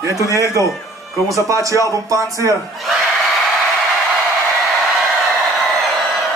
Je tu niekto, komu sa páči album Pancier?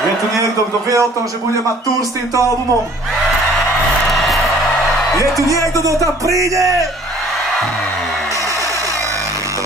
Je tu niekto, kto vie o tom, že bude mať tour s týmto albumom? Je tu niekto, kto tam príde?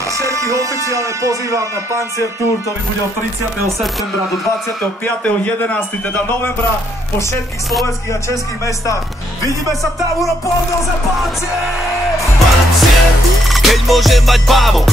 Všetkých oficiálne pozývam na Pancier Tour, ktorý bude od 30. septembra do 25.11. teda novembra po všetkých slovenských a českých mestách. Vidíme sa tam, Uroporno za Pancier!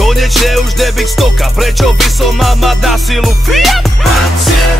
Konečne už nebyť stoka, prečo by som mal mať na silu Fiat?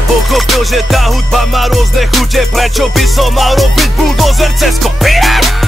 Pochopil, že tá hudba má rôzne chute, prečo by som mal robiť bulldozer cez kopírat?